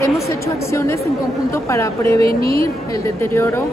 hemos hecho acciones en conjunto para prevenir el deterioro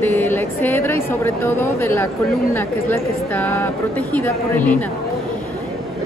de la excedra y sobre todo de la columna, que es la que está protegida por el INA.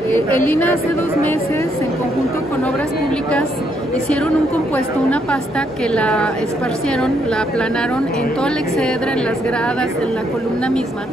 Eh, el INA hace dos meses, en conjunto con Obras Públicas, hicieron un compuesto, una pasta que la esparcieron, la aplanaron en toda la excedra, en las gradas, en la columna misma.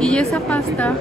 Y esa pasta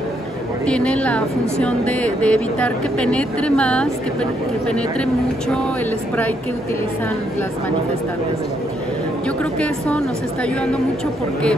tiene la función de, evitar que penetre más, que, penetre mucho el spray que utilizan las manifestantes. Yo creo que eso nos está ayudando mucho porque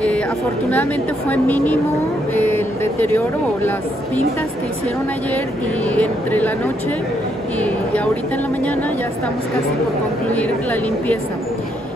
eh, afortunadamente fue mínimo el deterioro o las pintas que hicieron ayer y entre la noche y ahorita en la mañana ya estamos casi por concluir la limpieza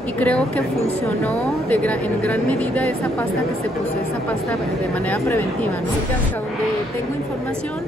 y creo que funcionó de en gran medida esa pasta que se puso, esa pasta de manera preventiva. ¿no? Hasta donde tengo información,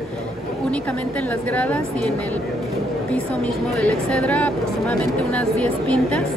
únicamente en las gradas y en el piso mismo del Excedra, aproximadamente unas 10 pintas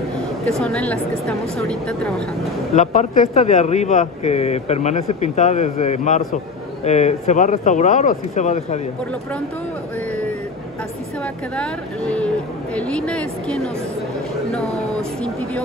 que son en las que estamos ahorita trabajando. La parte esta de arriba que permanece pintada desde marzo, eh, ¿se va a restaurar o así se va a dejar ya? Por lo pronto, eh, así se va a quedar. El, el INA es quien nos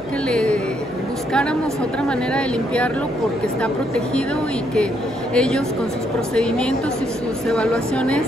que le buscáramos otra manera de limpiarlo porque está protegido y que ellos con sus procedimientos y sus evaluaciones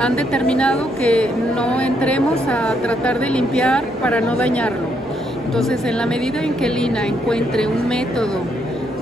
han determinado que no entremos a tratar de limpiar para no dañarlo. Entonces, en la medida en que el INA encuentre un método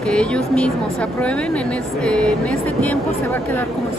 que ellos mismos aprueben, en, en este tiempo se va a quedar como está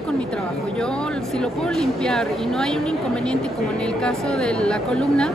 con mi trabajo. Yo si lo puedo limpiar y no hay un inconveniente como en el caso de la columna,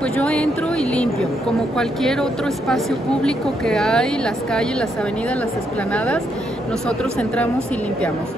pues yo entro y limpio, como cualquier otro espacio público que hay, las calles, las avenidas, las esplanadas, nosotros entramos y limpiamos.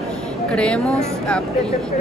Creemos, ah,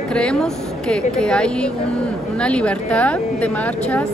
creemos que, hay una libertad de marchas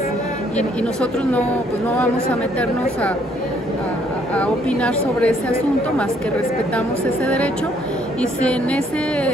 y, nosotros no, pues no vamos a meternos a, a opinar sobre ese asunto, más que respetamos ese derecho y si en ese,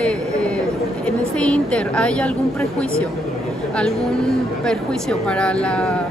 en ese inter hay algún prejuicio, algún perjuicio para la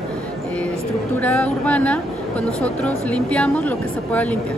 eh, estructura urbana, pues nosotros limpiamos lo que se pueda limpiar.